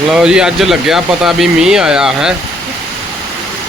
ਲਓ ਜੀ ਅੱਜ ਲੱਗਿਆ ਪਤਾ ਵੀ ਮੀਂਹ ਆਇਆ ਹੈ।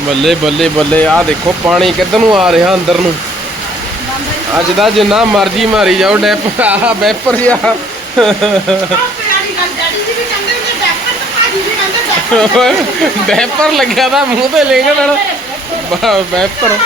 ਬੱਲੇ ਬੱਲੇ ਬੱਲੇ ਆਹ ਦੇਖੋ ਪਾਣੀ ਕਿੱਧਰ ਨੂੰ ਆ ਰਿਹਾ ਅੰਦਰ ਨੂੰ? ਅੱਜ ਦਾ ਜਿੰਨਾ ਮਰਜ਼ੀ ਮਾਰੀ ਜਾਓ ਡੈਪ ਆਹ ਵੈਪਰ ਜਿਹਾ। ਵੈਪਰ ਲੱਗਿਆ ਤਾਂ ਮੂੰਹ ਤੇ ਲੈ ਨਾਲ ਵੈਪਰ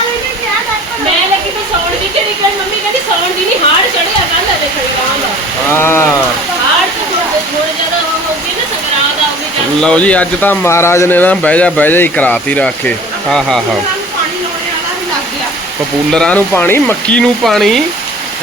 ਮੈਂ ਲੱਗੀ ਤਾਂ ਸੌਣ ਦੀ ਜਿਹੜੀ ਗੱਲ ਮੰਮੀ ਕਹਿੰਦੀ ਸੌਣ ਦੀ ਨਹੀਂ ਹਾੜ ਚੜਿਆ ਕੱਲ ਦੇ ਖੜੀ ਰਾਂ ਦਾ ਹਾਂ। ਹਾੜ ਤੇ ਥੋੜਾ ਜ਼ਿਆਦਾ ਹੋ ਗਈ ਨਾ ਸੰਗਰਾਦ ਆਉਗੀ ਜਾਂ ਲਓ ਜੀ ਅੱਜ ਤਾਂ ਮਹਾਰਾਜ ਨੇ ਨਾ ਬਹਿ ਜਾ ਬਹਿ ਜਾ ਹੀ ਕਰਾਤੀ ਰੱਖ ਕੇ। ਹਾਂ ਹਾਂ ਹਾਂ। ਪਪੂਲਰਾਂ ਨੂੰ ਪਾਣੀ ਮੱਕੀ ਨੂੰ ਪਾਣੀ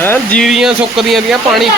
ਹੈ ਜੀਰੀਆਂ ਸੁੱਕਦੀਆਂ ਦੀਆਂ ਪਾਣੀ।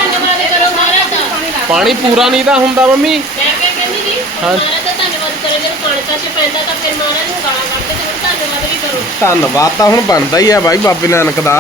ਪਾਣੀ ਪੂਰਾ ਨਹੀਂ ਤਾਂ ਹੁੰਦਾ ਮੰਮੀ। ਮੈਂ ਕਿਹਾ ਕਹਿੰਦੀ ਜੀ ਹਾਂ। ਮਹਾਰਾਜ ਦਾ ਧੰਨਵਾਦ ਤਾਂ ਫਿਰ ਮਹਾਰਾਜ ਨੂੰ ਗਾਲਾਂ ਕੱਢਦੇ ਤੇ ਫਿਰ ਧੰਨਵਾਦ ਵੀ ਕਰੋ ਧੰਨਵਾਦ ਤਾਂ ਹੁਣ ਬਣਦਾ ਹੀ ਆ ਬਾਈ ਬਾਬੇ ਨਾਨਕ ਦਾ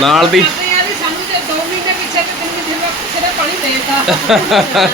ਨਾਲ ਦੀ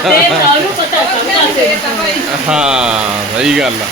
ਤੇ ਰਾਹ ਨੂੰ ਪਤਾ। ਸਮਝਾ ਦੇ ਹਾਂ, ਸਹੀ ਗੱਲ ਆ।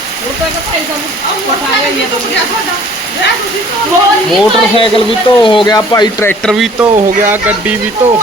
ਮੋਟਰਸਾਈਕਲ ਵੀ ਧੋ ਹੋ ਗਿਆ, ਭਾਈ ਟਰੈਕਟਰ ਵੀ ਧੋ ਹੋ ਗਿਆ, ਗੱਡੀ ਵੀ ਧੋ।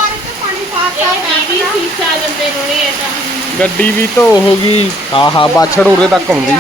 ਗੱਡੀ ਵੀ ਧੋ ਹੋ ਗਈ। ਆਹਾ ਬਾਛੜ ਉਰੇ ਤੱਕ ਆਉਂਦੀ।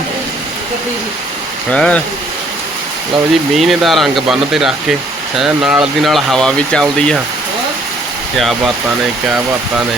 ਹੈ? ਲਓ ਜੀ, ਮੀਂਹ ਨੇ ਦਾ ਰੰਗ ਬੰਨ ਤੇ ਰੱਖ ਕੇ, ਹੈ, ਨਾਲ ਦੀ ਨਾਲ ਹਵਾ ਵੀ ਚੱਲਦੀ ਆ। ਕਿਆ ਬਾਤਾਂ ਨੇ, ਕਿਆ ਬਾਤਾਂ ਨੇ।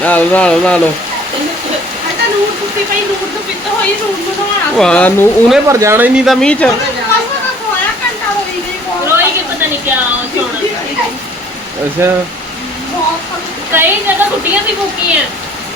ਨਾਲ ਨਾਲ ਵਾਹ ਨੂੰ ਉਹਨੇ ਪਰ ਜਾਣਾ ਹੀ ਨਹੀਂ ਤਾਂ ਮੀਂਹ ਚ। ਰੋਈ ਕੇ ਪਤਾ ਨਹੀਂ ਕਿਆ ਸੋਣਾ ਅੱਛਾ। ਕਈ ਜਗ੍ਹਾ ਗੁੱਡੀਆਂ ਵੀ ਫੂਕੀਆਂ।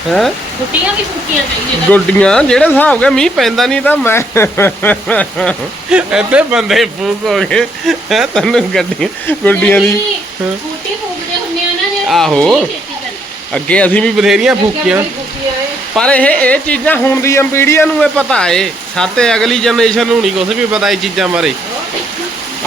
ਹੈ? ਗੁੱਡੀਆਂ ਵੀ ਫੂਕੀਆਂ ਕਈ ਜਗ੍ਹਾ। ਗੁੱਡੀਆਂ ਜਿਹੜੇ ਹਿਸਾਬ ਕੇ ਮੀਂਹ ਪੈਂਦਾ ਨਹੀਂ ਤਾਂ ਮੈਂ ਇੱਥੇ ਬੰਦੇ ਫੂਕ ਹੋ ਗਏ। ਹੈਂ, ਤੈਨੂੰ ਗੱਡੀਆਂ ਗੁੱਡੀਆਂ ਦੀ। ਨਹੀਂ, ਬੂਟੀ ਫੂਕਦੇ ਹੁੰਦੇ ਆ ਨਾ ਜਿਹੜੇ ਆਹੋ। ਅੱਗੇ ਅਸੀਂ ਵੀ ਬਥੇਰੀਆਂ ਫੂਕੀਆਂ। ਪਰ ਇਹ ਇਹ ਚੀਜ਼ਾਂ ਹੁਣ ਦੀ ਪੀੜ੍ਹੀਆਂ ਨੂੰ ਇਹ ਪਤਾ ਏ। ਸਾਤੇ ਅਗਲੀ ਜਨਰੇਸ਼ਨ ਨੂੰ ਨਹੀਂ ਕੁਝ ਵੀ ਪਤਾ ਇਹ ਚੀਜ਼ਾਂ ਬਾਰੇ।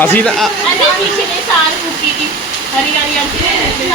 ਅਸੀਂ ਤਾਂ ਆ- ਅਸੀਂ ਪਿਛਲੇ ਸਾਲ ਫੂਕੀ ਦੀ ਹਰੀ ਹਰੀ ਆਂਟੀ ਨੇ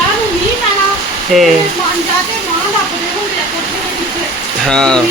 ਹਾਂ।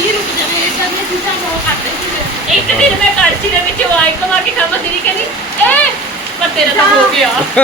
ਇੱਕ ਦਿਨ ਮੈਂ ਕੜਛੀ ਦੇ ਵਿੱਚ ਵਾਈ ਕਮਾ ਕੇ ਖਾਮਾ ਤੇਰੀ ਕਹਿੰਦੀ ਏ ਪਰ ਤੇਰਾ ਤਾਂ ਹੋ ਗਿਆ।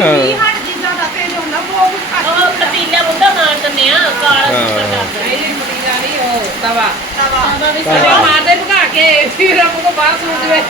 ਉਹ ਪਤੀਲਾ ਮੁੰਡਾ ਮਾਰ ਦਿੰਦੇ ਆ ਕਾਲਾ ਹਾਂ। ਸੁੱਕਾ ਕਰ ਤਵਾ। ਤਵਾ। ਵੀ ਤਵਾ। ਸਾਡਾ ਮਾਰਦੇ ਭਗਾ ਕੇ ਫਿਰ ਆਪ ਕੋ ਬਾਹਰ ਸੂਟ ਦੇ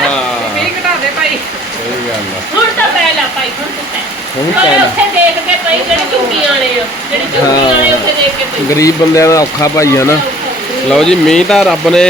ਹਾਂ। ਵੀ ਘਟਾ ਦੇ ਭਾਈ। ਸਹੀ ਗੱਲ ਆ। ਹੁਣ ਤਾਂ ਪੈ ਲਾ ਭਾਈ ਹੁਣ ਤੂੰ ਪੈ। ਹੁਣ ਪਰ ਪੈ ਲਾ। ਉੱਥੇ ਦੇਖ ਕੇ ਪਈ ਜਿਹੜੇ ਝੁੱਗੀਆਂ ਵਾਲੇ ਆ ਜਿਹੜੇ ਝੁੱਗੀਆਂ ਵਾਲੇ ਉੱਥੇ ਦੇਖ ਕੇ ਪਈ ਗਰੀਬ ਬੰਦਿਆਂ ਦਾ ਔਖਾ ਭਾਈ ਆ ਨਾ। ਲਓ ਜੀ ਮੀਂਹ ਤਾਂ ਰੱਬ ਨੇ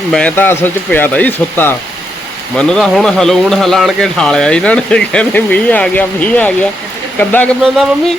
ਮੈਂ ਤਾਂ ਅਸਲ 'ਚ ਪਿਆ ਤਾਂ ਹੀ ਸੁੱਤਾ। ਮੈਨੂੰ ਤਾਂ ਹੁਣ ਹਲੂਣ ਹਲਾਣ ਕੇ ਠਾਲਿਆ ਇਹਨਾਂ ਨੇ ਕਹਿੰਦੇ ਮੀਂਹ ਆ ਗਿਆ ਮੀਂਹ ਆ ਗਿਆ। ਕੱਦਾ ਕਿ ਪੈਂਦਾ ਮੰਮੀ?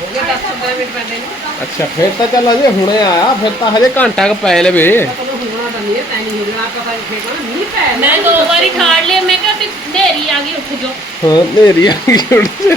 ਹੋ ਗਏ 10 15 ਮਿੰਟ ਪੈਂਦੇ ਨੂੰ। ਅੱਛਾ ਫਿਰ ਤਾਂ ਚੱਲ ਅਜੇ ਹੁਣੇ ਆਇਆ ਫਿਰ ਤਾਂ ਹਜੇ ਘੰਟਾ ਕ ਪੈ ਲਵੇ। ਤੁਹਾਨੂੰ ਹੁਣਵਾ ਤਾਂ ਨਹੀਂ ਹੈ ਤੈਨੂੰ ਹੁਣਵਾ ਆਪਾਂ ਤਾਂ ਫੇਕਣਾ ਮੀਂਹ ਪੈ ਮੈਂ ਦੋ ਵਾਰੀ ਖਾੜ ਲਿਆ ਮੈਂ ਕਿਹਾ ਵੀ ਢੇਰੀ ਆ ਗਈ ਉੱਠ ਜਾ ਹਾਂ ਨੇਰੀ ਆ ਗਈ ਹੁਣ ਤੇ।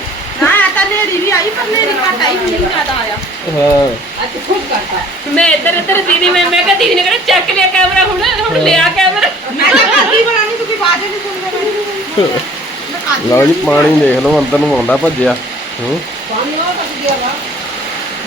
ਹਾਂ। ਅੱਜ ਖੁਦ ਕਰਤਾ ਮੈਂ ਇੱਧਰ ਇੱਧਰ ਦੀਦੀ ਮੈਂ ਮੈਂ ਕਿਹਾ ਦੀਦੀ ਨੇ ਕਿਹਾ ਚੱਕ ਲਿਆ ਕੈਮਰਾ ਹੁਣ ਹੁਣ ਲਿਆ ਕੈਮਰਾ। ਲਓ ਜੀ ਪਾਣੀ ਦੇਖ ਲਓ ਅੰਦਰ ਨੂੰ ਆਉਂਦਾ ਭੱਜਿਆ। ਹੂੰ। ਪਾਣੀ ਉਹ ਤੱਕ ਗਿਆ ਵਾ।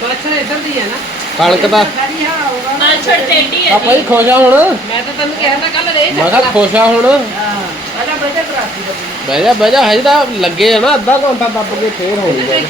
ਬਾਛਾ ਇੱਧਰ ਦੀ ਹੈ ਨਾ। ਕਣਕ ਤਾਂ ਸਾਰੀ ਹਾਂ ਹੋਗਾ ਮਾਲ ਛੜ ਟੇਡੀ ਆ ਹੈ ਹੁਣ? ਮੈਂ ਤਾਂ ਤੈਨੂੰ ਕਿਹਾ ਤਾਂ ਕੱਲ ਰੇ ਮੈਂ ਕਿਹਾ ਖੁਸ਼ ਆ ਹੁਣ? ਹਾਂ ਬੇਟੇ ਕਰਾਤੀ ਦਾ ਬਹਿ ਜਾ ਬਹਿ ਜਾ ਹਜੇ ਤਾਂ ਲੱਗੇ ਆ ਨਾ ਅੱਧਾ ਘੰਟਾ ਦੱਬ ਕੇ ਫੇਰ ਰੇਟ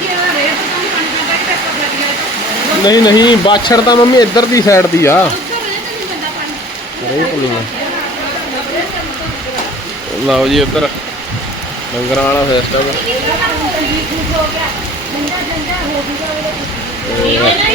ਤਾਂ ਨਹੀਂ ਨਹੀਂ ਬਾਛੜ ਤਾਂ ਮੰਮੀ ਇੱਧਰ ਦੀ ਸਾਈਡ ਦੀ ਆ। ਪੁਲੀ ਲਓ ਜੀ ਉੱਧਰ ਡੰਗਰਾਂ ਵਾਲਾ ਸਿਸਟਮ ਨਾ ਹੀ। ਨੂੰ ਹੈ ਨਾ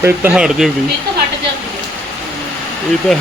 ਪੁੱਤ ਨਾ ਹੋ ਹਟ ਜਾਂਦੀ ਹੈ। ਹੈ ਇਹ ਤਾਂ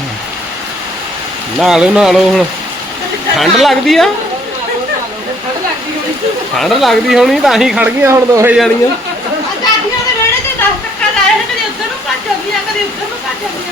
ਨਹਾ ਲਓ ਨਹਾ ਲਓ ਹੁਣ। ਠੰਡ ਲੱਗਦੀ ਆ? ਠੰਡ ਲੱਗਦੀ ਹੋਣੀ। ਤਾਂ ਅਸੀਂ ਖੜ ਗਈਆਂ ਹੁਣ ਦੋਹੇ ਜਾਣੀਆਂ।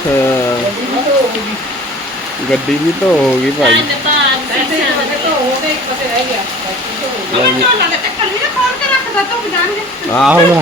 ਹਾਂ ਗੱਡੀ ਵੀ ਧੋ ਹੋ ਗਈ ਭਾਈ। ਵੀ ਆਹੋ।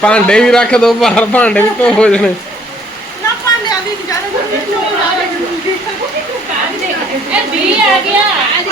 ਭਾਂਡੇ ਵੀ ਰੱਖ ਦੋ ਬਾਹਰ ਭਾਂਡੇ ਵੀ ਧੋ ਹੋ ਜਾਣੇ। ਨਾ ਭਾਂਡਿਆਂ ਦੀ ਜਾਣੇ ਇਹ ਵੀ ਆ ਗਿਆ ਆ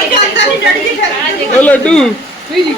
ਉਹ ਲੱਡੂ। ਵੀ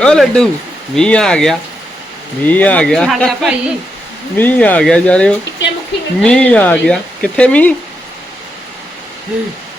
ਓ ਲੱਡੂ। ਮੀਂਹ ਆ ਗਿਆ। ਮੀਂਹ ਆ ਗਿਆ। ਭਾਈ। ਮੀਂਹ ਆ ਗਿਆ ਜਾਣਿਓ। ਟਿੱਕੇ ਮੁੱਖੀ ਮੀਂਹ ਆ ਗਿਆ। ਕਿੱਥੇ ਮੀਂਹ?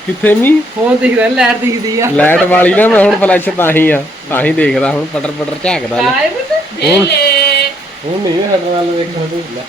ਕਿੱਥੇ ਮੀਂਹ? ਫੋਨ ਦਿਖਦਾ ਲੈਟ ਦਿਖਦੀ ਆ। ਲਾਈਟ ਵਾਲੀ ਨਾ ਮੈਂ ਹੁਣ ਫਲੈਸ਼ ਤਾਂ ਹੀ ਆ ਤਾਂ ਹੀ ਦੇਖਦਾ ਹੁਣ ਪਟਰ ਪਟਰ ਝਾਕਦਾ ਲੈ ਆਏ ਪੁੱਤ ਦੇ ਲੈ। ਹੁਣ ਨਹੀਂ ਹਟਣ ਵਾਲਾ ਵੇਖਣ ਨੂੰ ਲੈ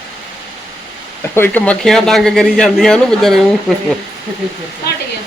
ਉਹ ਇੱਕ ਮੱਖੀਆਂ ਤੰਗ ਕਰੀ ਜਾਂਦੀਆਂ ਉਹਨੂੰ ਵਿਚਾਰੇ ਨੂੰ। ਘਟ ਗਿਆ।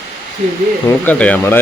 ਹੁਣ ਘਟਿਆ ਮੜਾ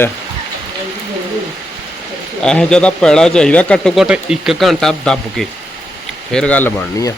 ਆ ਇਹ ਜ਼ਿਆਦਾ ਪੈੜਾ ਚਾਹੀਦਾ ਘੱਟੋ ਘੱਟ 1 ਘੰਟਾ ਦੱਬ ਕੇ। ਫਿਰ ਗੱਲ ਬਣਨੀ ਆ।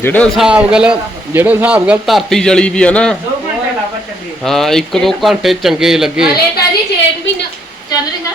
ਜਿਹੜੇ ਹਿਸਾਬ ਗੱਲ ਜਿਹੜੇ ਹਿਸਾਬ ਗੱਲ ਧਰਤੀ ਜਲੀ ਵੀ ਆ ਨਾ ਦੋ ਘੰਟੇ ਲਾਵਾ ਚੱਲੇ ਹਾਂ 1-2 ਘੰਟੇ ਚੰਗੇ ਲੱਗੇ। ਹਲੇ ਤਾਂ ਜੀ ਜੇਠ ਵੀ ਨ- ਚੱਲ ਰਿਹਾ।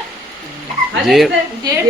ਜੇ ਜੇਠ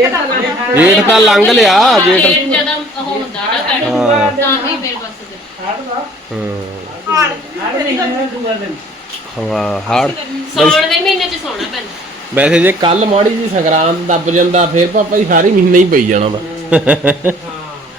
ਜੇਠ ਤਾਂ ਲੰਘ ਲਿਆ ਜੇਠ ਜਦੋਂ ਹੁੰਦਾ ਨਾ ਹਾਂ। ਤਾਂ ਹੀ ਫਿਰ ਬਸ ਹਾੜ ਦਾ ਹਾਂ। ਹਾੜ ਹਾੜ ਨਹੀਂ ਹੈ ਦੂਆ ਦਿਨ। ਹਾਂ ਹਾੜ ਸੌਣ ਦੇ ਮਹੀਨੇ ਚ ਸੌਣਾ ਪੈਂਦਾ। ਵੈਸੇ ਜੇ ਕੱਲ ਮਾੜੀ ਜੀ ਸੰਗਰਾਂਦ ਦੱਬ ਜਾਂਦਾ ਫਿਰ ਪਾਪਾ ਜੀ ਸਾਰੀ ਮਹੀਨਾ ਹੀ ਪਈ ਜਾਣਾ ਦਾ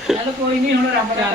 ਚਲ ਕੋਈ ਨਹੀਂ ਹੁਣ ਰੱਬ ਦਾ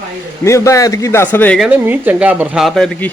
ਪਾਈ ਦੇ ਨਹੀਂ ਉਦਾਂ ਐਤਕੀ ਦੱਸਦੇ ਕਹਿੰਦੇ ਮੀਂਹ ਚੰਗਾ ਬਰਸਾਤ ਐਤਕੀ।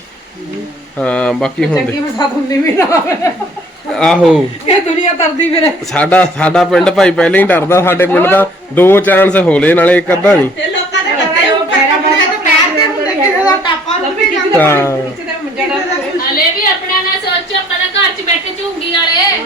ਹਾਂ ਬਾਕੀ ਹੁਣ ਚੰਗੀ ਦੇ ਬਰਸਾਤ ਹੁੰਦੀ ਵੀ ਨਾ। ਆਹੋ। ਇਹ ਦੁਨੀਆ ਤਰਦੀ ਫਿਰੇ। ਸਾਡਾ ਸਾਡਾ ਪਿੰਡ ਭਾਈ ਪਹਿਲਾਂ ਹੀ ਡਰਦਾ ਸਾਡੇ ਪਿੰਡ ਦਾ ਦੋ ਚਾਂਸ ਹੋਲੇ ਨਾਲੇ ਇੱਕ ਅੱਧਾ ਨਹੀਂ। ਤੇ ਲੋਕਾਂ ਦੇ ਕੱਪੜੇ ਉੱਪਰ ਕੱਪੜੇ ਤੇ ਪੈਰ ਦੇ ਹੁੰਦੇ ਕਿਸੇ ਦਾ ਟਾਪਾ ਲੱਭੀ ਜਾਂਦਾ ਹਾਂ। ਵਿੱਚ ਤੇ ਮੰਜਾ ਦਾ ਹਲੇ ਵੀ ਆਪਣਾ ਨਾ ਸੋਚੋ ਆਪਾਂ ਤਾਂ ਘਰ ਚ ਬੈਠੇ ਝੂੰਗੀ ਵਾਲੇ।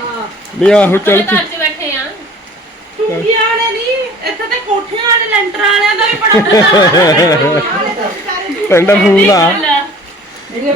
ਨਹੀਂ ਆਹੋ ਆਪਾਂ ਚੱਲ ਤਾਂ ਘਰ ਚ ਬੈਠੇ ਆ। ਟੁੰਗੀਆਂ ਵਾਲੇ ਨਹੀਂ ਇੱਥੇ ਤੇ ਕੋਠਿਆਂ ਵਾਲੇ ਲੈਂਟਰ ਵਾਲਿਆਂ ਦਾ ਵੀ ਬੜਾ ਪਿੰਡ ਫੂਲ ਆ।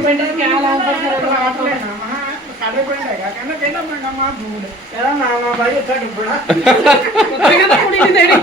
ਪਿੰਡ ਕਿਆ ਪਰ ਸਿਰ ਪਲਾਟ ਲੈਣਾ ਮਹਾ ਸਾਡੇ ਪਿੰਡ ਹੈਗਾ ਕਹਿੰਦਾ ਕਿਹੜਾ ਪਿੰਡ ਆ? ਮਾ ਫੂਲ। ਕਹਿੰਦਾ ਨਾ ਨਾ ਬਾਈ ਉੱਥੇ ਡੁੱਬਣਾ। ਉੱਥੇ ਕਹਿੰਦਾ ਕੁੜੀ ਨਹੀਂ ਦੇਣੀ।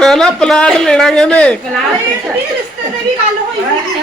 ਨਾ ਨਾ ਪਲਾਟ ਲੈਣਾ ਕਹਿੰਦੇ। ਰਿਸ਼ਤੇ ਦੀ ਵੀ ਗੱਲ ਹੋਈ ਸੀ।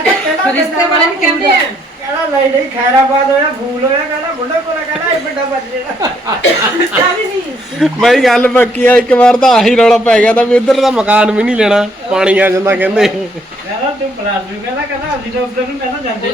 ਰਿਸ਼ਤੇ ਵਾਲੇ ਵੀ ਕਹਿੰਦੇ ਆ। ਕਹਿੰਦਾ ਲਈ ਲਈ ਖੈਰਾਬਾਦ ਹੋਇਆ ਫੂਲ ਹੋਇਆ ਕਹਿੰਦਾ ਬੁੱਢਾ ਕੋਲਾ ਕਹਿੰਦਾ ਇਹ ਵੱਡਾ ਬੱਜ ਜਿਹੜਾ ਵੀ ਨਹੀਂ। ਬਾਈ ਗੱਲ ਪੱਕੀ ਆ ਇੱਕ ਵਾਰ ਤਾਂ ਆਹੀ ਰੌਲਾ ਪੈ ਗਿਆ ਤਾਂ ਵੀ ਉਧਰ ਦਾ ਮਕਾਨ ਵੀ ਨਹੀਂ ਲੈਣਾ ਪਾਣੀ ਆ ਜਾਂਦਾ ਕਹਿੰਦੇ। ਕਹਿੰਦਾ ਤੂੰ ਪਲਾਟ ਵੀ ਕਹਿੰਦਾ ਕਹਿੰਦਾ ਅਸੀਂ ਤਾਂ ਉੱਧਰ ਨੂੰ ਕਹਿੰਦਾ ਜਾਂਦੇ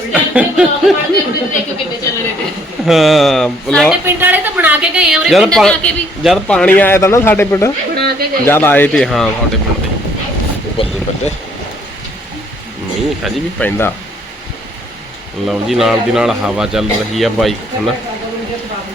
ਹਾਂ ਸਾਡੇ ਪਿੰਡ ਵਾਲੇ ਤਾਂ ਬਣਾ ਕੇ ਗਏ ਆ ਪਿੰਡ ਜਾ ਕੇ ਵੀ। ਪਾਣੀ ਆਇਆ ਤਾਂ ਨਾ ਸਾਡੇ ਪਿੰਡ ਬਣਾ ਕੇ ਗਏ। ਜਦ ਆਏ ਤੇ ਹਾਂ ਸਾਡੇ ਪਿੰਡ ਦੇ। ਬੱਲੇ ਬੱਲੇ। ਨਹੀਂ ਹਜੇ ਵੀ ਪੈਂਦਾ। ਲਓ ਜੀ ਨਾਲ ਦੀ ਨਾਲ ਹਵਾ ਚੱਲ ਰਹੀ ਆ ਬਾਈ ਹਨਾ?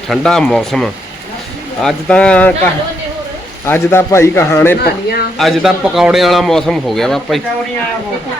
ਠੰਡਾ ਮੌਸਮ। ਅੱਜ ਤਾਂ ਅੱਜ ਦਾ ਭਾਈ ਕਹਾਣੇ ਅੱਜ ਦਾ ਪਕੌੜਿਆਂ ਵਾਲਾ ਮੌਸਮ ਹੋ ਗਿਆ ਵਾ ਭਾਈ ਚੌਰੀਆਂ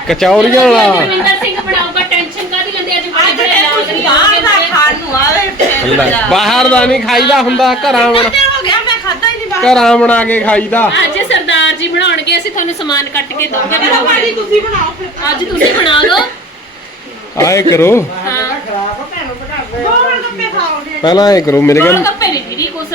ਕਚੌਰੀਆਂ ਵਾਲਾ। ਬਾਹਰ ਦਾ ਖਾਣ ਨੂੰ ਆਵੇ ਲੈ, ਬਾਹਰ ਦਾ ਨਹੀਂ ਖਾਈਦਾ ਹੁੰਦਾ ਘਰਾਂ ਬਣਾ ਹੋ ਗਿਆ ਮੈਂ ਖਾਦਾ ਹੀ ਨਹੀਂ ਬਾਹਰ। ਘਰਾਂ ਬਣਾ ਕੇ ਖਾਈਦਾ। ਅੱਜ ਸਰਦਾਰ ਜੀ ਬਣਾਉਣਗੇ ਅਸੀਂ ਤੁਹਾਨੂੰ ਸਮਾਨ ਕੱਟ ਕੇ ਦੋਗੇ ਕਹਿੰਦਾ ਭਾਜੀ ਤੁਸੀਂ ਬਣਾਓ ਫਿਰ। ਅੱਜ ਤੁਸੀਂ ਬਣਾ ਲਓ। ਆਏ ਕਰੋ। ਹਾਂ ਖਾਓਗੇ ਪਹਿਲਾਂ ਆਏ ਕਰੋ ਮੇਰੇ ਗੋਲ ਕਾ ਗੱਪੇ ਨਹੀਂ ਦੀਦੀ ਕੁਛ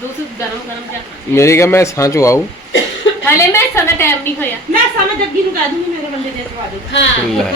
ਦੂਸਰ ਗਰਮ ਗਰਮ ਜਾ ਮੇਰੇ ਕਾ ਮੈਂ ਸਾਂ ਚੋਂ ਆਉ ਹਲੇ ਮੈਂ ਸਾਡਾ ਟਾਈਮ ਨਹੀਂ ਹੋਇਆ ਮੈਂ ਸਮਝ ਜੱਗੀ ਨੂੰ ਕਹਿ ਦੂੰਗੀ ਮੇਰੇ ਬੰਦੇ ਦੇ ਸਵਾਦ ਹਾਂ ਲੈ।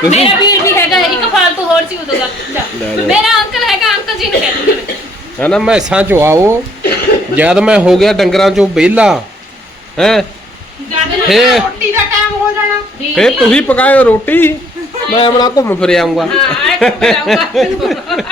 ਤੁਸੀਂ ਮੇਰਾ ਵੀਰ ਵੀ ਹੈਗਾ ਇੱਕ ਫਾਲਤੂ ਹੋਰ ਸੀ ਉਦੋਂ ਦਾ। ਲੈ। ਮੇਰਾ ਅੰਕਲ ਹੈਗਾ ਅੰਕਲ ਜੀ ਨੂੰ ਕਹਿ ਦੂੰਗੀ ਮੈਂ। ਹਨਾ ਮੈਂ ਸਾਂ ਚੋਂ ਆਓ ਜਦ ਮੈਂ ਹੋ ਗਿਆ ਡੰਗਰਾਂ ਚੋਂ ਵਿਹਲਾ ਹੈ? ਜਦ ਫੇਰ- ਰੋਟੀ ਦਾ ਟਾਈਮ ਹੋ ਜਾਣਾ। ਦੀਦੀ, ਫੇਰ ਤੁਸੀਂ ਪਕਾਇਓ ਰੋਟੀ। ਮੈਂ ਆਪਣਾ ਘੁੰਮ ਫਿਰ ਆਉਂਗਾ ਹਾਂ ਆਏ ਬਣਾਉਂਗਾ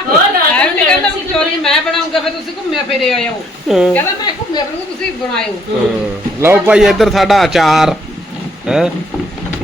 ਹੋਰ ਰਾਤ ਆਏ ਨੂੰ ਕਹਿੰਦਾ ਲੜਨ ਸੀ ਚੋਰੀ ਮੈਂ ਬਣਾਉਂਗਾ ਫਿਰ ਤੁਸੀਂ ਘੁੰਮਿਆ ਫਿਰੇ ਆਇਓ। ਕਹਿੰਦਾ ਮੈਂ ਘੁੰਮਿਆ ਫਿਰੂੰਗਾ ਤੁਸੀਂ ਬਣਾਇਓ। ਲਓ ਭਾਈ ਇੱਧਰ ਸਾਡਾ ਅਚਾਰ। ਹੈ?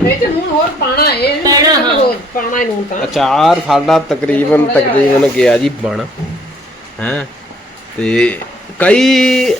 ਇਹ ਚ ਨੂਨ ਹੋਰ ਪਾਣਾ ਏ ਪੈਣਾ, ਹਾਂ। ਹੋਰ ਪਾਣਾ ਏ ਨੂਨ ਤਾਂ। ਅਚਾਰ ਸਾਡਾ ਤਕਰੀਬਨ ਤਕਰੀਬਨ ਗਿਆ ਜੀ ਬਣ। ਹੈ? ਤੇ ਕਈ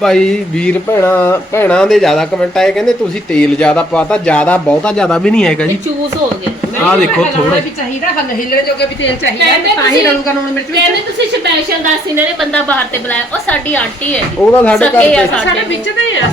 ਭਾਈ ਵੀਰ ਭੈਣਾ ਭੈਣਾਂ ਦੇ ਜ਼ਿਆਦਾ ਕਮੈਂਟ ਆਏ ਕਹਿੰਦੇ ਤੁਸੀਂ ਤੇਲ ਜ਼ਿਆਦਾ ਪਾਤਾ ਜ਼ਿਆਦਾ ਬਹੁਤਾ ਜ਼ਿਆਦਾ ਵੀ ਨਹੀਂ ਹੈਗਾ ਜੀ। ਚੂਸ ਹੋ ਗਏ। ਆਹ ਦੇਖੋ ਥੋੜਾ ਵੀ ਚਾਹੀਦਾ ਹੱਲ ਹਿੱਲਣ ਜੋਗੇ ਵੀ ਤੇਲ ਚਾਹੀਦਾ ਕਹਿੰਦੇ ਤਾਂ ਹੀ ਰਲੂਗਾ ਨੂਨ ਮਿਰਚ ਕਹਿੰਦੇ ਵਿੱਚ ਤੁਸੀਂ ਸਪੈਸ਼ਲ ਦੱਸ ਇਹਨਾਂ ਨੇ ਬੰਦਾ ਬਾਹਰ ਤੇ ਬੁਲਾਇਆ ਉਹ ਸਾਡੀ ਆਂਟੀ ਹੈ ਜੀ। ਉਹਦਾ ਸਾਡੇ ਘਰ ਆ ਸਾਡੇ ਵਿੱਚ ਤੇ ਆ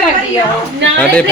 ਲੱਗਦੀ ਆ। ਸਾਡੇ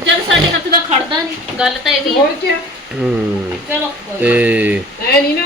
ਜਦ ਸਾਡੇ ਹੱਥ ਦਾ ਖੜਦਾ ਨਹੀਂ ਗੱਲ ਤਾਂ ਇਹ ਵੀ ਹੈ ਹੋਰ ਕੀ ਹੂੰ। ਚਲੋ ਤੇ ਐ ਨਹੀਂ ਨਾ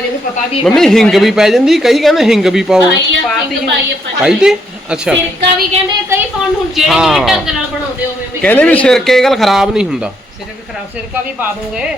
ਪਤਾ ਵੀ ਮੰਮੀ ਹਿੰਗ ਵੀ ਪੈ ਜਾਂਦੀ ਕਈ ਕਹਿੰਦੇ ਹਿੰਗ ਵੀ ਪਾਓ। ਪਾਈ ਆ ਪਿੰਗ ਪਾਈ ਆ ਪਾਈ ਤੇ? ਅੱਛਾ। ਸਿਰਕਾ ਵੀ ਕਹਿੰਦੇ ਕਈ ਪਾਉਣ ਹੁਣ ਜਿਹੜੇ ਢੰਗ ਨਾਲ ਬਣਾਉਂਦੇ ਹੋਵੇ ਵੀ। ਕਹਿੰਦੇ ਵੀ ਸਿਰਕੇ ਗੱਲ ਖਰਾਬ ਨਹੀਂ ਹੁੰਦਾ। ਸਿਰਕਾ ਵੀ ਖਰਾਬ ਸਿਰਕਾ ਵੀ ਪਾ ਦੋਗੇ।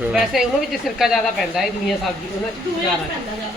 ਵੈਸੇ ਉਹਨੂੰ ਵਿੱਚ ਸਿਰਕਾ ਜ਼ਿਆਦਾ ਪੈਂਦਾ ਹੈ ਦੁਨੀਆ ਸਬਜ਼ੀ ਉਹਨਾਂ ਚ ਜ਼ਿਆਦਾ।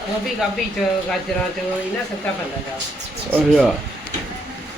ਗੋਭੀ ਗਾਭੀ ਚ ਗਾਜਰਾਂ ਚ ਇਹਨਾਂ ਸਿਰਕਾ ਪੈਂਦਾ ਜ਼ਿਆਦਾ। ਅੱਛਾ।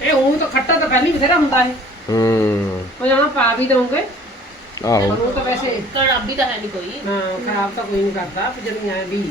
ਇਹ ਉਹ ਤਾਂ ਖੱਟਾ ਤਾਂ ਪਹਿਲੀ ਬਥੇਰਾ ਹੁੰਦਾ ਹੈ ਹੂੰ। ਉਹ ਜਾਣਾ ਪਾ ਵੀ ਦੋਗੇ ਆਹੋ। ਉਹ ਤਾਂ ਵੈਸੇ ਕੜਾਬੀ ਤਾਂ ਹੈ ਨਹੀਂ ਕੋਈ। ਹਾਂ ਖਰਾਬ ਤਾਂ ਕੋਈ ਨਹੀਂ ਕਰਦਾ ਪਰ ਜਣੀ ਆ ਵੀ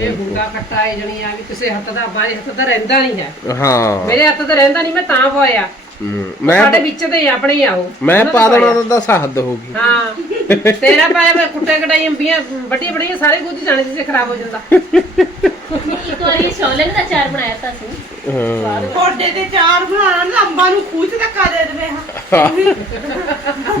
ਇਹ ਗੁੰਡਾ ਖੱਟਾ ਹੈ ਜਣੀ ਆ ਵੀ ਕਿਸੇ ਹੱਥ ਦਾ ਬਾਰੇ ਹੱਥ ਦਾ ਰਹਿੰਦਾ ਨਹੀਂ ਹੈ। ਹਾਂ। ਮੇਰੇ ਹੱਥ ਦਾ ਰਹਿੰਦਾ ਨਹੀਂ ਮੈਂ ਤਾਂ ਪਵਾਇਆ ਹਮ, ਮੈਂ ਸਾਡੇ ਵਿੱਚ ਦੇ ਹੀ ਆਪਣੇ ਹੀ ਆ ਉਹ। ਮੈਂ ਪਾ ਦਾ ਦੇਣਾ। ਤਾਂ ਦੱਸ ਹੱਦ ਹੋ ਗਈ ਹਾਂ। ਤੇਰਾ ਪਾਇਆ ਮੈਂ ਕੁੱਟੇ ਕਟਾਈ ਅੰਬੀਆਂ ਵੱਡੀਆਂ ਵੱਡੀਆਂ ਸਾਰੇ ਗੁੱਝ ਜਾਣੇ ਸੀ ਜੇ ਖਰਾਬ ਹੋ ਜਾਂਦਾ। ਇੱਕ ਵਾਰੀ ਛੋਲੇ ਦਾ ਚਾਰ ਬਣਾਇਆ ਤਾਂ ਸੀ। ਹਾਂ। ਕੋਡੇ ਤੇ ਚਾਰ ਬਣਾਉਣਾ ਅੰਬਾਂ ਨੂੰ ਖੂਚ ਧੱਕਾ ਦੇ ਦੇਵੇ ਹਾਂ।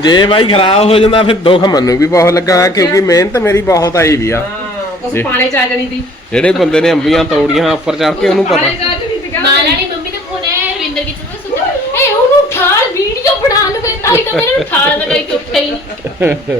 ਜੇ ਬਾਈ ਖਰਾਬ ਹੋ ਜਾਂਦਾ ਫਿਰ ਦੁੱਖ ਮੈਨੂੰ ਵੀ ਬਹੁਤ ਲੱਗਾ ਕਿਉਂਕਿ ਮਿਹਨਤ ਮੇਰੀ ਬਹੁਤ ਆਈ ਵੀ ਆ। ਹਾਂ ਕੁਛ ਪਾਣੇ ਚ ਆ ਜਣੀ ਦੀ। ਜਿਹੜੇ ਬੰਦੇ ਨੇ ਅੰਬੀਆਂ ਤੋੜੀਆਂ ਉੱਪਰ ਚੜ ਕੇ ਉਹਨੂੰ ਪਤਾ। ਦੀ ਮਾਲਾ ਦੀ ਮੰਮੀ ਨੇ ਫੋਨ ਹੈ ਰਵਿੰਦਰ ਕੀ ਸੁਣ ਸੁਣ ਏ ਉਹਨੂੰ ਠਾਲ ਵੀਡੀਓ ਬਣਾ ਲਵੇ ਤਾਂ ਹੀ ਤਾਂ ਮੇਰੇ ਨੂੰ ਠਾਲ ਲਗਾਈ ਕਿ ਉੱਠੇ ਹੀ ਨਹੀਂ।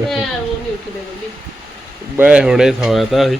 ਮੈਂ ਉਹ ਨਹੀਂ ਉੱਠਦੇ ਮੰਮੀ ਮੈਂ ਹੁਣੇ ਸੌਇਆ ਤਾਂ ਸੀ।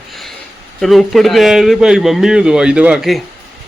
ਰੋਪੜ ਦੇ ਆਏ ਨੇ ਭਾਈ ਮੰਮੀ ਨੂੰ ਦਵਾਈ ਦਵਾ ਕੇ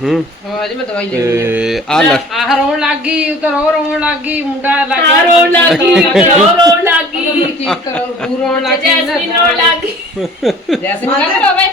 ਹੂੰ। ਹਾਂ ਜੀ ਮੈਂ ਦਵਾਈ ਲੈਣੀ ਹੈ ਤੇ ਆ ਲੈ। ਆਹ ਰੋਣ ਲੱਗ ਗਈ ਉਹ ਤਾਂ ਰੋ ਰੋਣ ਲੱਗ ਗਈ ਮੁੰਡਾ ਲੱਗ ਗਿਆ। ਆ ਰੋਣ ਲੱਗ ਗਈ ਰੋ ਰੋਣ ਲੱਗ ਗਈ। ਕੀ ਕਰੋ ਤੂੰ ਰੋਣ ਲੱਗ ਗਈ ਜੈਸਮੀਨ ਰੋਣ ਲੱਗ ਗਈ। ਜੈਸਮੀਨ ਕਰ ਹੋਵੇ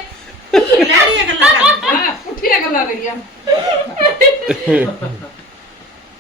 ਲੈਣੀਆਂ ਗੱਲਾਂ ਹਾਂ ਪੁੱਠੀਆਂ ਗੱਲਾਂ ਕਰੀਆਂ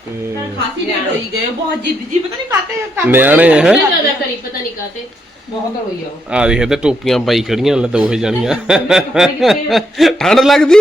ਖਾਸੀ ਨੇ ਹੋਈ ਗਏ ਬਹੁਤ ਜਿੱਦ ਜੀ ਪਤਾ ਨਹੀਂ ਕਾਤੇ ਨਿਆਣੇ ਹੈ? ਮੈਨੂੰ ਲੱਗਦਾ ਕਰੀ ਪਤਾ ਨਹੀਂ ਕਾਤੇ ਬਹੁਤ ਹੋਈ ਆ ਉਹ। ਆ ਦੇਖ ਤੇ ਟੋਪੀਆਂ ਪਾਈ ਖੜੀਆਂ ਲੈ ਦੋਹੇ ਜਾਣੀਆਂ? ਠੰਡ ਲੱਗਦੀ?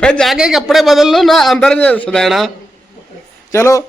ਫਿਰ ਜਾ ਕੇ ਕੱਪੜੇ ਬਦਲ ਲਓ ਨਾ ਅੰਦਰ ਸਦੈਣਾ। ਚਲੋ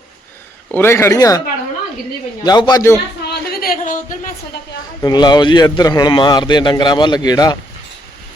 ਉਰੇ ਖੜੀਆਂ। ਪੜ ਹੋਣਾ ਗਿੱਲੀ ਪਈਆਂ। ਜਾਓ ਭਾਜੋ। ਵੀ ਦੇਖ ਲਓ ਉਧਰ ਮੈਸਾਂ ਦਾ ਕਿਆ ਲਓ ਜੀ ਇੱਧਰ ਹੁਣ ਮਾਰਦੇ ਆ ਡੰਗਰਾਂ ਵੱਲ ਗੇੜਾ।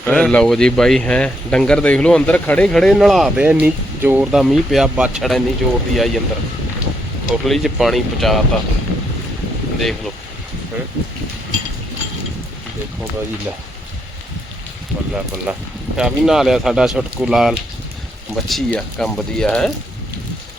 ਲਓ ਜੀ ਬਾਈ ਹੈ। ਡੰਗਰ ਦੇਖ ਲਓ ਅੰਦਰ ਖੜੇ ਖੜੇ ਨਲਾਤੇ ਇੰਨੀ ਜ਼ੋਰ ਦਾ ਮੀਂਹ ਪਿਆ ਬਾਛੜ ਇੰਨੀ ਜ਼ੋਰ ਦੀ ਆਈ ਅੰਦਰ। ਖੋਖਲੀ 'ਚ ਪਾਣੀ ਪਹੁੰਚਾਤਾ। ਦੇਖ ਲਓ। ਦੇਖੋ ਬਾਈ ਲੈ। ਬੱਲਾ ਬੱਲਾ। ਆ ਵੀ ਨਹਾ ਲਿਆ ਸਾਡਾ ਛੁਟਕੂ ਲਾਲ। ਬੱਚੀ ਆ ਕੰਬਦੀ ਆ ਹੈ?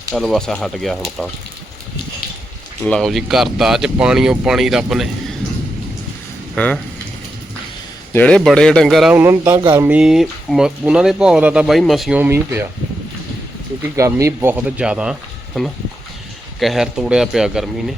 ਚਲ ਬਸ ਹਟ ਗਿਆ ਹੁਣ ਤਾਂ। ਲਓ ਜੀ ਕਰਤਾ ਅੱਜ ਪਾਣੀਓ ਪਾਣੀ ਰੱਬ ਨੇ। ਹਾਂ? ਜਿਹੜੇ ਬੜੇ ਡੰਗਰ ਆ, ਉਹਨਾਂ ਨੂੰ ਤਾਂ ਗਰਮੀ ਉਹਨਾਂ ਦੇ ਭਾਅ ਦਾ ਤਾਂ ਬਾਈ ਮਸਿਓ ਮੀਂਹ ਪਿਆ। ਕਿਉਂਕਿ ਗਰਮੀ ਬਹੁਤ ਜ਼ਿਆਦਾ, ਹਨਾ? ਕਹਿਰ ਤੋੜਿਆ ਪਿਆ ਗਰਮੀ ਨੇ।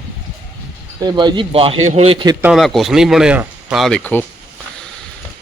ਤੇ ਬਾਈ ਜੀ, ਬਾਹੇ ਹੋਏ ਖੇਤਾਂ ਦਾ ਕੁਝ ਨਹੀਂ ਬਣਿਆ। ਆਹ ਦੇਖੋ।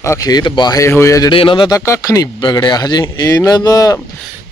ਆ ਖੇਤ ਬਾਹੇ ਹੋਏ ਆ, ਜਿਹੜੇ ਇਹਨਾਂ ਦਾ ਤਾਂ ਕੱਖ ਨਹੀਂ ਵਿਗੜਿਆ ਹਜੇ। ਇਹਨਾਂ ਦਾ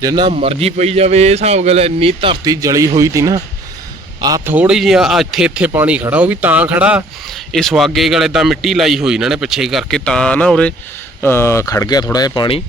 ਜਿੰਨਾ ਮਰਜ਼ੀ ਪਈ ਜਾਵੇ, ਇਹ ਹਿਸਾਬ ਗੱਲ ਇੰਨੀ ਧਰਤੀ ਜਲੀ ਹੋਈ ਤੀ ਨਾ। ਆ ਥੋੜੀ ਜਿਹੀ ਆ ਇੱਥੇ ਇੱਥੇ ਪਾਣੀ ਖੜਾ ਉਹ ਵੀ ਤਾਂ ਖੜਾ। ਇਹ ਸਵਾਗੇ ਗਲੇ ਤਾਂ ਮਿੱਟੀ ਲਾਈ ਹੋਈ ਇਹਨਾਂ ਨੇ ਪਿੱਛੇ ਕਰਕੇ ਤਾਂ ਨਾ ਉਰੇ ਅਹ, ਖੜ ਗਿਆ ਥੋੜਾ ਜਿਹਾ ਪਾਣੀ।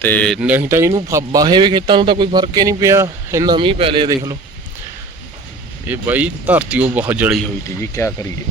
ਤੇ ਨਹੀਂ ਤਾਂ ਇਹਨੂੰ ਬਾਹੇ ਵੇ ਖੇਤਾਂ ਨੂੰ ਤਾਂ ਕੋਈ ਫ਼ਰਕ ਹੀ ਨਹੀਂ ਪਿਆ। ਇੰਨਾ ਮੀਂਹ ਪੈ ਲਿਆ ਦੇਖ ਲਓ। ਇਹ ਬਾਈ ਧਰਤੀ ਉਹ ਬਹੁਤ ਜਲੀ ਹੋਈ ਸੀ ਜੀ ਕੀ ਕਰੀਏ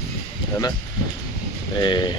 ਹੈਨਾ? ਤੇ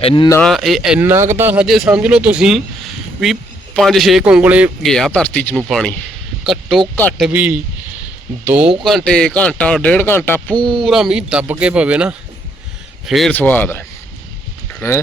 ਇੰਨਾ ਇਹ ਇੰਨਾ ਕੁ ਤਾਂ ਹਜੇ ਸਮਝ ਲਓ ਤੁਸੀਂ ਵੀ 5-6 ਉਂਗਲੇ ਗਿਆ ਧਰਤੀ ਚ ਨੂੰ ਪਾਣੀ। ਘੱਟੋ ਘੱਟ ਵੀ 2 ਘੰਟੇ ਘੰਟਾ, ਡੇਢ ਘੰਟਾ ਪੂਰਾ ਮੀਂਹ ਦੱਬ ਕੇ ਪਵੇ ਨਾ, ਫੇਰ ਸਵਾਦ ਹੈ ਹੈ?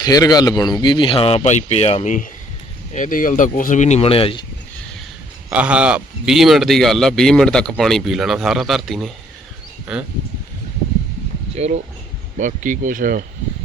ਫੇਰ ਗੱਲ ਬਣੂਗੀ ਵੀ ਹਾਂ ਭਾਈ ਪਿਆ ਮੀਂਹ। ਇਹਦੀ ਗੱਲ ਦਾ ਕੁਝ ਵੀ ਨਹੀਂ ਬਣਿਆ ਜੀ। ਆਹ 20 ਮਿੰਟ ਦੀ ਗੱਲ ਆ 20 ਮਿੰਟ ਤੱਕ ਪਾਣੀ ਪੀ ਲੈਣਾ ਸਾਰਾ ਧਰਤੀ ਨੇ। ਹੈ? ਚਲੋ, ਬਾਕੀ ਕੁਝ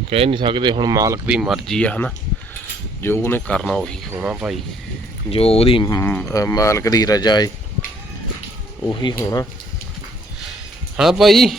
ਕਹਿ ਨਹੀਂ ਸਕਦੇ, ਹੁਣ ਮਾਲਕ ਦੀ ਮਰਜ਼ੀ ਆ, ਹਨਾ। ਜੋ ਉਹਨੇ ਕਰਨਾ ਉਹੀ ਹੋਣਾ ਭਾਈ। ਜੋ ਉਹਦੀ ਮਾਲਕ ਦੀ ਰਜ਼ਾ ਏ। ਉਹੀ ਹੋਣਾ। ਹਾਂ ਭਾਈ,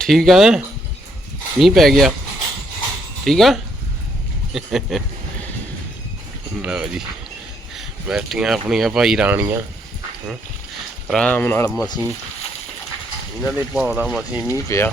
ਠੀਕ ਆ? ਮੀਂਹ ਪੈ ਗਿਆ। ਠੀਕ ਆ? ਲਓ ਜੀ, ਬੈਠੀਆਂ ਆਪਣੀਆਂ ਭਾਈ ਰਾਣੀਆਂ। ਆਰਾਮ ਨਾਲ ਮਸੀਂ, ਇਹਨਾਂ ਦੇ ਭਾਅ ਦਾ ਮਸੀਂ ਮੀਂਹ ਪਿਆ।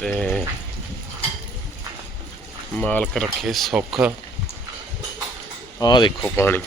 ਤੇ ਮਾਲਕ ਰੱਖੇ ਸੁੱਖ। ਆਹ ਦੇਖੋ ਪਾਣੀ।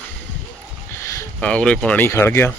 ਆ ਉਰੇ ਪਾਣੀ ਖੜ ਗਿਆ।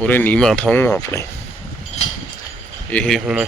ਉਰੇ ਨੀਵਾਂ ਥਾਂ ਆਪਣੇ। ਇਹ ਹੁਣ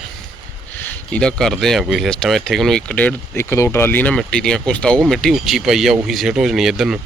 ਇਹਦਾ ਕਰਦੇ ਆ ਕੋਈ ਸਿਸਟਮ ਇੱਥੇ ਨੂੰ ਇੱਕ ਡੇਢ, ਇੱਕ ਦੋ ਟਰਾਲੀ ਨਾ ਮਿੱਟੀ ਦੀਆਂ, ਕੁਛ ਤਾਂ ਉਹ ਮਿੱਟੀ ਉੱਚੀ ਪਈ ਆ, ਉਹੀ ਸੇਟ ਹੋ ਜਣੀ ਇੱਧਰ ਨੂੰ।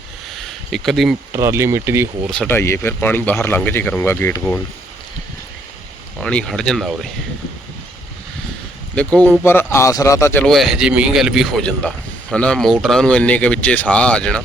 ਇੱਕ ਦੀ ਟਰਾਲੀ ਮਿੱਟੀ ਦੀ ਹੋਰ ਸਟਾਈਏ, ਫਿਰ ਪਾਣੀ ਬਾਹਰ ਲੰਘ ਜੇ ਕਰੂੰਗਾ ਗੇਟ ਕੋਲ। ਪਾਣੀ ਖੜ ਜਾਂਦਾ ਉਰੇ। ਦੇਖੋ, ਪਰ ਆਸਰਾ ਤਾਂ ਚਲੋ ਇਹੋ ਜਿਹੀ ਮੀਂਹ ਗੱਲ ਵੀ ਹੋ ਜਾਂਦਾ। ਹਨਾ, ਮੋਟਰਾਂ ਨੂੰ ਇੰਨੇ ਕੇ ਵਿੱਚੇ ਸਾਹ ਆ ਜਾਣਾ।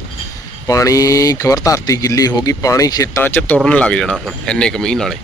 ਪਾਣੀ ਖਬਰ ਧਰਤੀ ਗਿੱਲੀ ਹੋ ਗਈ, ਪਾਣੀ ਖੇਤਾਂ 'ਚ ਤੁਰਨ ਲੱਗ ਜਾਣਾ ਹੁਣ, ਇੰਨੇ ਕੁ ਮੀਂਹ ਨਾਲੇ।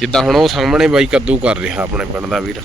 ਜਿੱਦਾਂ ਹੁਣ ਉਹ ਸਾਹਮਣੇ ਬਾਈ ਕੱਦੂ ਕਰ ਰਿਹਾ ਆਪਣੇ ਪਿੰਡ ਦਾ ਵੀਰ,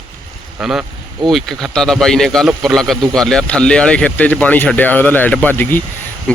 ਹਨਾ? ਉਹ ਇੱਕ ਖੱਤਾ ਦਾ ਬਾਈ ਨੇ ਕੱਲ ਉੱਪਰਲਾ ਕੱਦੂ ਕਰ ਲਿਆ, ਥੱਲੇ ਵਾਲੇ ਖੇਤੇ 'ਚ ਪਾਣੀ ਛੱਡਿਆ ਹੋਇਆ ਤਾਂ ਲਾਈਟ ਭੱਜ ਗਈ।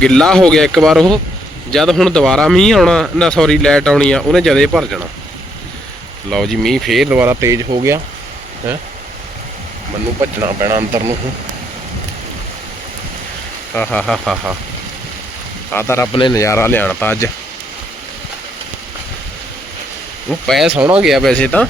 ਗਿੱਲਾ ਹੋ ਗਿਆ ਇੱਕ ਵਾਰ ਉਹ, ਜਦ ਹੁਣ ਦੁਬਾਰਾ ਮੀਂਹ ਆਉਣਾ, ਨਾ ਸੌਰੀ ਲਾਈਟ ਆਉਣੀ ਆ, ਉਹਨੇ ਜਦੇ ਭਰ ਜਾਣਾ। ਲਓ ਜੀ, ਮੀਂਹ ਫੇਰ ਦੁਬਾਰਾ ਤੇਜ਼ ਹੋ ਗਿਆ, ਹੈ? ਮੈਨੂੰ ਭੱਜਣਾ ਪੈਣਾ ਅੰਦਰ ਨੂੰ। ਹੁਣ ਹਾ ਹਾ ਹਾ ਹਾ ਹਾ। ਆ ਤਾਂ ਰੱਬ ਨੇ ਨਜ਼ਾਰਾ ਲਿਆਣਤਾ ਅੱਜ। ਉਹ ਪੈ ਸੋਹਣਾ ਗਿਆ ਵੈਸੇ ਤਾਂ।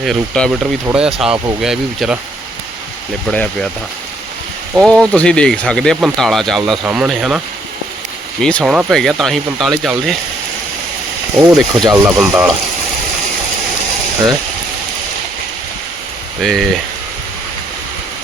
ਇਹ ਰੂਟਾਵੇਟਰ ਵੀ ਥੋੜਾ ਜਿਹਾ ਸਾਫ਼ ਹੋ ਗਿਆ, ਇਹ ਵੀ ਵਿਚਾਰਾ ਲਿਬੜਿਆ ਪਿਆ ਤਾਂ। ਉਹ ਤੁਸੀਂ ਦੇਖ ਸਕਦੇ ਆ 45 ਚੱਲਦਾ ਸਾਹਮਣੇ, ਹਨਾ। ਮੀਂਹ ਸੋਹਣਾ ਪੈ ਗਿਆ, ਤਾਂ ਹੀ 45 ਚੱਲਦੇ। ਉਹ ਦੇਖੋ ਚੱਲਦਾ 45 ਹੈ। ਤੇ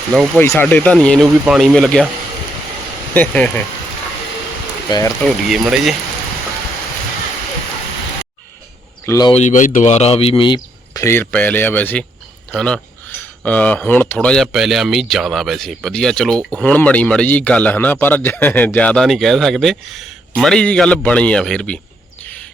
ਲਓ ਭਾਈ, ਸਾਡੇ ਧਨੀਏ ਨੂੰ ਵੀ ਪਾਣੀ ਮਿਲ ਗਿਆ। ਪੈਰ ਧੋ ਲਈਏ ਮੜੇ ਜੇ ਲਓ ਜੀ ਬਾਈ, ਦੁਬਾਰਾ ਵੀ ਮੀਂਹ ਫੇਰ ਪੈ ਲਿਆ ਵੈਸੇ, ਹਨਾ? ਅਹ ਹੁਣ ਥੋੜਾ ਜਿਹਾ ਪੈ ਲਿਆ ਮੀਂਹ ਜ਼ਿਆਦਾ ਵੈਸੇ। ਵਧੀਆ, ਚਲੋ ਹੁਣ ਮੜੀ ਮੜੀ ਜੀ ਗੱਲ, ਹਨਾ? ਪਰ ਜ਼ਿਆਦਾ ਨਹੀਂ ਕਹਿ ਸਕਦੇ। ਮੜੀ ਜੀ ਗੱਲ ਬਣੀ ਆ ਫੇਰ ਵੀ।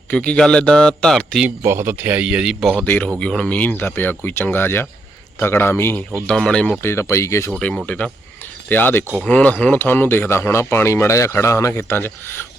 ਕਿਉਂਕਿ ਗੱਲ ਇਦਾਂ ਧਰਤੀ ਬਹੁਤ ਥਿਆਈ ਆ ਜੀ, ਬਹੁਤ ਦੇਰ ਹੋ ਗਈ ਹੁਣ ਮੀਂਹ ਨਹੀਂ ਤਾਂ ਪਿਆ ਕੋਈ ਚੰਗਾ ਜਿਹਾ। ਤਕੜਾ ਮੀਂਹ ਉਦਾਂ ਮਣੇ ਮੋਟੇ ਤਾਂ ਪਈ ਗਏ ਛੋਟੇ ਮੋਟੇ ਤਾਂ। ਤੇ ਆਹ ਦੇਖੋ, ਹੁਣ ਹੁਣ ਤੁਹਾਨੂੰ ਦਿਖਦਾ ਹੋਣਾ, ਪਾਣੀ ਮੜਾ ਜਿਹਾ ਖੜਾ ਹਨਾ ਖੇਤਾਂ 'ਚ।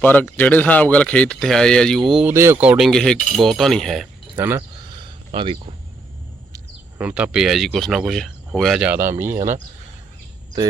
ਪਰ ਜਿਹੜੇ ਹਿਸਾਬ ਗੱਲ ਖੇਤ ਤੇ ਆਏ ਆ ਜੀ, ਉਹਦੇ ਅਕੋਰਡਿੰਗ ਇਹ ਬਹੁਤਾ ਨਹੀਂ ਹੈ, ਹਨਾ? ਆਹ ਦੇਖੋ। ਹੁਣ ਤਾਂ ਪਿਆ ਜੀ ਕੁਛ ਨਾ ਕੁਛ, ਹੋਇਆ ਜ਼ਿਆਦਾ ਮੀਂਹ, ਹਨਾ? ਤੇ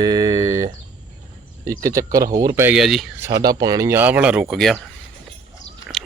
ਇੱਕ ਚੱਕਰ ਹੋਰ ਪੈ ਗਿਆ ਜੀ, ਸਾਡਾ ਪਾਣੀ ਆਹ ਵਾਲਾ ਰੁਕ ਗਿਆ,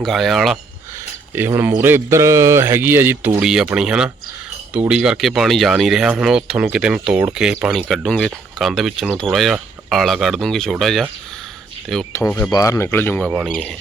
ਗਾਇਆਂ ਵਾਲਾ। ਇਹ ਹੁਣ ਮੂਰੇ ਇੱਧਰ ਹੈਗੀ ਆ ਜੀ ਤੂੜੀ ਆਪਣੀ, ਹਨਾ? ਤੂੜੀ ਕਰਕੇ ਪਾਣੀ ਜਾ ਨਹੀਂ ਰਿਹਾ, ਹੁਣ ਉੱਥੋਂ ਨੂੰ ਕਿਤੇ ਨੂੰ ਤੋੜ ਕੇ ਪਾਣੀ ਕੱਢੂਗੇ। ਕੰਧ ਵਿੱਚ ਨੂੰ ਥੋੜਾ ਜਿਹਾ ਆਲਾ ਕੱਢ ਦੂੰਗੀ ਛੋਟਾ ਜਿਹਾ ਤੇ ਉੱਥੋਂ ਫੇਰ ਬਾਹਰ ਨਿਕਲ ਜਾਊਗਾ ਪਾਣੀ ਇਹ।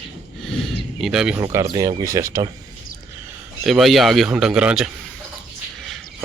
ਇਹਦਾ ਵੀ ਹੁਣ ਕਰਦੇ ਆ ਕੋਈ ਸਿਸਟਮ ਤੇ ਬਾਈ ਆ ਗਏ ਹੁਣ ਡੰਗਰਾਂ 'ਚ।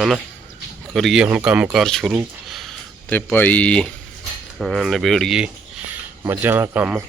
ਹਨਾ? ਕਰੀਏ ਹੁਣ ਕੰਮ ਕੰਮਕਾਰ ਸ਼ੁਰੂ ਤੇ ਭਾਈ ਨਿਬੇੜੀਏ ਮੱਝਾਂ ਦਾ ਕੰਮ।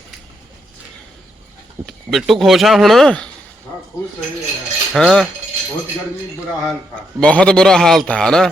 ਬਿੱਟੂ ਖੁਸ਼ ਆ ਹੁਣ? ਹਾਂ ਖੁਸ਼ ਰਹੇ ਹਾਂ। ਬਹੁਤ ਗਰਮੀ ਬੁਰਾ ਹਾਲ ਥਾ। ਬਹੁਤ ਬੁਰਾ ਹਾਲ ਥਾ ਨਾ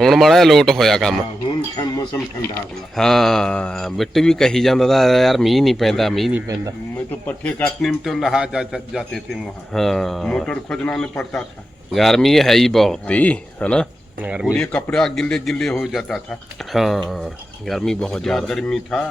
ਹੁਣ ਮਾੜਾ ਜਿਹਾ ਲੋਟ ਹੋਇਆ ਕੰਮ हाँ, हूं ठंड मौसम ठंडा हुआ ਹਾਂ ਬਿੱਟੂ ਵੀ ਕਹੀ ਜਾਂਦਾ ਤਾ ਯਾਰ ਮੀਂਹ ਨਹੀਂ ਪੈਂਦਾ ਮੀਂਹ ਨਹੀਂ ਪੈਂਦਾ मैं तो पट्टे काटने में तो लहा जा, जा, जाते थे वहाँ ਹਾਂ मोटर खोजना नहीं पड़ता था ਗਰਮੀ ਹੈ ਹੀ ਬਹੁਤ ਹੀ ਹਨਾ ਗਰਮੀ पूरे कपड़ा गिले गिले हो जाता था ਹਾਂ ਗਰਮੀ ਬਹੁਤ क्या ਜ਼ਿਆਦਾ गर्मी था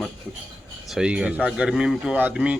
मत कुछ ਸਹੀ ਗੱਲ ऐसा गर्मी में तो आदमी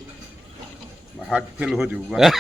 हार्ट फेल हो जाऊगा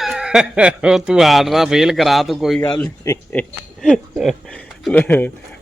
ਉਹ ਤੂੰ ਹਾਰਟ ਨਾ ਫੇਲ ਕਰਾ ਤੂੰ ਕੋਈ ਗੱਲ ਨਹੀਂ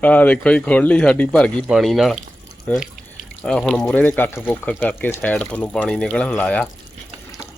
ਆ ਦੇਖੋ ਜੀ ਖੋਲ ਲਈ ਸਾਡੀ ਭਰ ਗਈ ਪਾਣੀ ਨਾਲ, ਹੈ। ਆ ਹੁਣ ਮੁਰੇ ਦੇ ਕੱਖ ਕੁੱਖ ਕਰਕੇ ਸਾਈਡ ਪਰ ਪਾਣੀ ਨਿਕਲਣ ਲਾਇਆ।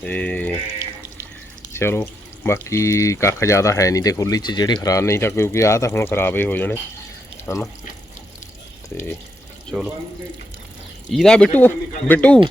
ਤੇ ਚਲੋ, ਬਾਕੀ ਕੱਖ ਜ਼ਿਆਦਾ ਹੈ ਨਹੀਂ ਤੇ ਖੁੱਲੀ ਚ ਜਿਹੜੇ ਖਰਾਬ, ਨਹੀਂ ਤਾਂ ਕਿਉਂਕਿ ਆਹ ਤਾਂ ਹੁਣ ਖਰਾਬ ਹੀ ਹੋ ਜਾਣੇ, ਹਨਾ। ਤੇ ਚਲੋ। ਇਹਦਾ ਬਿੱਟੂ ਬਿੱਟੂ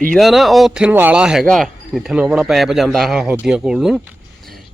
ਇਹਦਾ ਨਾ, ਉਹ ਉੱਥੇ ਨੂੰ ਆਲਾ ਹੈਗਾ, ਜਿੱਥੇ ਨੂੰ ਆਪਣਾ ਪੈਪ ਜਾਂਦਾ ਆ ਹੌਦੀਆਂ ਕੋਲ ਨੂੰ।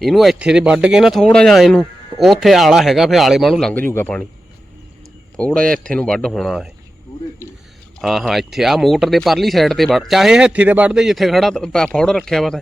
ਇਹਨੂੰ ਇੱਥੇ ਦੇ ਵੱਢ ਕੇ ਨਾ ਥੋੜਾ ਜਿਹਾ ਇਹਨੂੰ। ਉੱਥੇ ਆਲਾ ਹੈਗਾ ਫੇ ਆਲੇ ਮਾਨੂੰ ਲੰਘ ਜੂਗਾ ਪਾਣੀ। ਥੋੜਾ ਜਿਹਾ ਇੱਥੇ ਨੂੰ ਵੱਢ ਹੋਣਾ ਹੈ ਹਾਂ ਹਾਂ, ਇੱਥੇ ਆ ਮੋਟਰ ਦੇ ਪਰਲੀ ਸਾਈਡ ਤੇ ਵੱਢ, ਚਾਹੇ ਇੱਥੇ ਦੇ ਵੱਢਦੇ ਜਿੱਥੇ ਖੜਾ ਫੌੜ ਰੱਖਿਆ ਵਾ ਤਾਂ।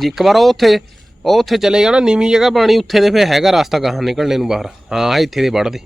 ਜੀ, ਇੱਕ ਵਾਰ ਉਹ ਉੱਥੇ ਉਹ ਉੱਥੇ ਚਲੇਗਾ ਨਾ ਨੀਵੀਂ ਜਗ੍ਹਾ ਪਾਣੀ ਉੱਥੇ ਦੇ ਫੇ ਹੈਗਾ ਰਸਤਾ ਗਾਹਾਂ ਨਿਕਲਣੇ ਨੂੰ ਬਾਹਰ। ਹਾਂ ਇੱਥੇ ਦੇ ਵੱਢਦੇ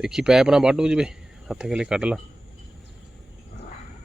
ਦੇਖੀ ਪੈਪ ਨਾ ਵੱਢ ਹੋ ਜਵੇ, ਹੱਥ ਗਲੇ ਕੱਢ ਲਾ।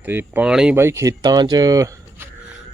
ਤੇ ਪਾਣੀ ਬਾਈ ਖੇਤਾਂ 'ਚ,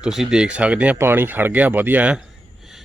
ਤੁਸੀਂ ਦੇਖ ਸਕਦੇ ਆ, ਪਾਣੀ ਖੜ ਗਿਆ, ਵਧੀਆ ਹੈ।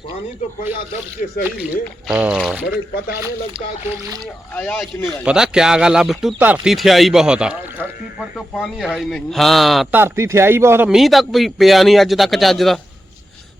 पानी तो पया दब के सही में ਹਾਂ मरे पता नहीं लगता तो नहीं आया कि नहीं आया ਪਤਾ ਕਿਆ ਗੱਲ ਆ ਬਿੱਟੂ ਧਰਤੀ ਥਿਆਈ ਬਹੁਤ ਆ हाँ, धरती पर तो पानी है ही नहीं ਹਾਂ ਧਰਤੀ ਥਿਆਈ ਬਹੁਤ ਆ। ਮੀਂਹ ਤੱਕ ਵੀ ਪਿਆ ਨਹੀਂ ਅੱਜ ਤੱਕ ਚੱਜ ਦਾ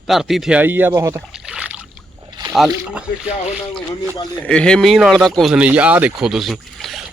ਧਰਤੀ ਥਿਆਈ ਆ ਬਹੁਤ ਆ गर्मी से क्या होना होने वाले हैं ਇਹ ਮੀਂਹ ਨਾਲ ਤਾਂ ਕੁਝ ਨਹੀਂ ਜੀ ਆਹ ਦੇਖੋ ਤੁਸੀਂ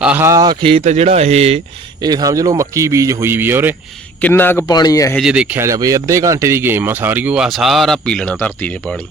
ਆਹ ਖੇਤ ਜਿਹੜਾ ਇਹ ਇਹ ਸਮਝ ਲਓ ਮੱਕੀ ਬੀਜ ਹੋਈ ਵੀ ਆ ਉਰੇ ਕਿੰਨਾ ਕੁ ਪਾਣੀ ਇਹੋ ਜੇ ਦੇਖਿਆ ਜਾਵੇ ਅੱਧੇ ਘੰਟੇ ਦੀ ਗੇਮ ਆ ਸਾਰੀ ਉਹ ਆ ਸਾਰਾ ਪੀ ਲੈਣਾ ਧਰਤੀ ਨੇ ਪਾਣੀ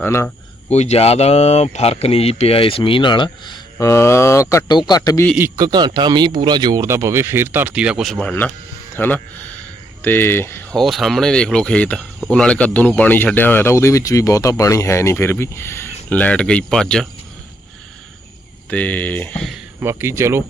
ਹਨਾ? ਕੋਈ ਜ਼ਿਆਦਾ ਫ਼ਰਕ ਨਹੀਂ ਜੀ ਪਿਆ ਇਸ ਮੀਂਹ ਨਾਲ। ਘੱਟੋ ਘੱਟ ਵੀ 1 ਘੰਟਾ ਮੀਂਹ ਪੂਰਾ ਜ਼ੋਰ ਦਾ ਪਵੇ, ਫਿਰ ਧਰਤੀ ਦਾ ਕੁਝ ਬਣਨਾ, ਹਨਾ? ਤੇ ਉਹ ਸਾਹਮਣੇ ਦੇਖ ਲਓ ਖੇਤ, ਉਹ ਨਾਲੇ ਕੱਦੂ ਨੂੰ ਪਾਣੀ ਛੱਡਿਆ ਹੋਇਆ ਤਾਂ ਉਹਦੇ ਵਿੱਚ ਵੀ ਬਹੁਤਾ ਪਾਣੀ ਹੈ ਨਹੀਂ ਫਿਰ ਵੀ। ਲਾਈਟ ਗਈ ਭੱਜ। ਤੇ ਬਾਕੀ ਚਲੋ,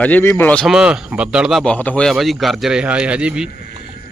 ਹਜੇ ਵੀ ਮੌਸਮ ਬੱਦਲ ਦਾ ਬਹੁਤ ਹੋਇਆ ਵਾ ਜੀ, ਗਰਜ ਰਿਹਾ ਹੈ ਹਜੇ ਵੀ।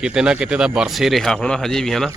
ਕਿਤੇ ਨਾ ਕਿਤੇ ਤਾਂ ਬਰਸੇ ਰਿਹਾ ਹੋਣਾ ਹਜੇ ਵੀ, ਹਨਾ?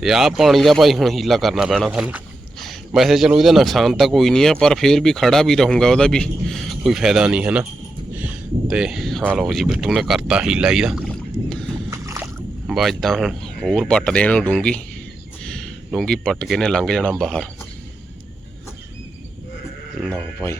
ਤੇ ਆਹ ਪਾਣੀ ਦਾ ਭਾਈ ਹੁਣ ਹੀਲਾ ਕਰਨਾ ਪੈਣਾ ਸਾਨੂੰ। ਵੈਸੇ ਚਲੋ ਇਹਦਾ ਨੁਕਸਾਨ ਤਾਂ ਕੋਈ ਨਹੀਂ ਆ, ਪਰ ਫੇਰ ਵੀ ਖੜਾ ਵੀ ਰਹੂੰਗਾ ਉਹਦਾ ਵੀ ਕੋਈ ਫਾਇਦਾ ਨਹੀਂ ਹਨਾ। ਤੇ ਆ ਲਓ ਜੀ ਬਿੱਟੂ ਨੇ ਕਰਤਾ ਹੀਲਾ ਇਹਦਾ। ਵੱਜਦਾ ਹੁਣ ਹੋਰ ਪੱਟ ਦੇ ਇਹਨੂੰ ਡੂੰਗੀ। ਡੂੰਗੀ ਪੱਟ ਕੇ ਨੇ ਲੰਘ ਜਾਣਾ ਬਾਹਰ। ਲਓ ਭਾਈ।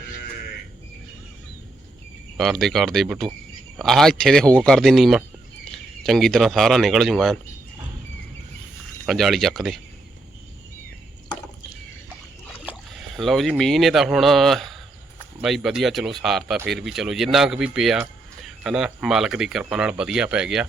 ਕਰਦੇ ਕਰਦੇ ਬਿੱਟੂ। ਆਹ ਇੱਥੇ ਦੇ ਹੋਰ ਕਰਦੇ ਨੀਮਾ ਚੰਗੀ ਤਰ੍ਹਾਂ ਸਾਰਾ ਨਿਕਲ ਜੂਗਾ ਐਨ। ਜਾਲੀ ਚੱਕਦੇ ਲਓ ਜੀ, ਮੀਂਹ ਨੇ ਤਾਂ ਹੁਣ ਬਾਈ ਵਧੀਆ, ਚਲੋ ਸਾਰਤਾ ਫੇਰ ਵੀ ਚਲੋ, ਜਿੰਨਾ ਕੁ ਵੀ ਪਿਆ, ਹਨਾ, ਮਾਲਕ ਦੀ ਕਿਰਪਾ ਨਾਲ ਵਧੀਆ ਪੈ ਗਿਆ।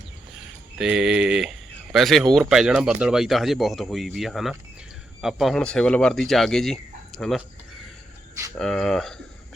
ਤੇ ਪੈਸੇ ਹੋਰ ਪੈ ਜਾਣਾ, ਬੱਦਲ ਬਾਈ ਤਾਂ ਹਜੇ ਬਹੁਤ ਹੋਈ ਵੀ ਆ, ਹਨਾ। ਆਪਾਂ ਹੁਣ ਸਿਵਲ ਵਰਦੀ ਚ ਆ ਗਏ ਜੀ, ਹਨਾ।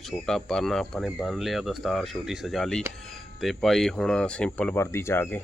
ਛੋਟਾ ਪਰਨਾ ਆਪਾਂ ਨੇ ਬੰਨ ਲਿਆ, ਦਸਤਾਰ ਛੋਟੀ ਸਜਾ ਲਈ, ਤੇ ਭਾਈ ਹੁਣ ਸਿੰਪਲ ਵਰਦੀ ਚ ਆ ਗਏ।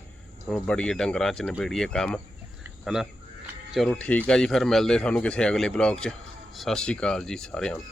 ਹੁਣ ਬੜੀਏ ਡੰਗਰਾਂ ਚ ਨਿਬੇੜੀਏ ਕੰਮ, ਹਨਾ। ਚਲੋ ਠੀਕ ਆ ਜੀ, ਫਿਰ ਮਿਲਦੇ ਸਾਨੂੰ ਕਿਸੇ ਅਗਲੇ ਬਲੌਗ 'ਚ। ਸਤਿ ਸ਼੍ਰੀ ਅਕਾਲ ਜੀ ਸਾਰਿਆਂ ਨੂੰ।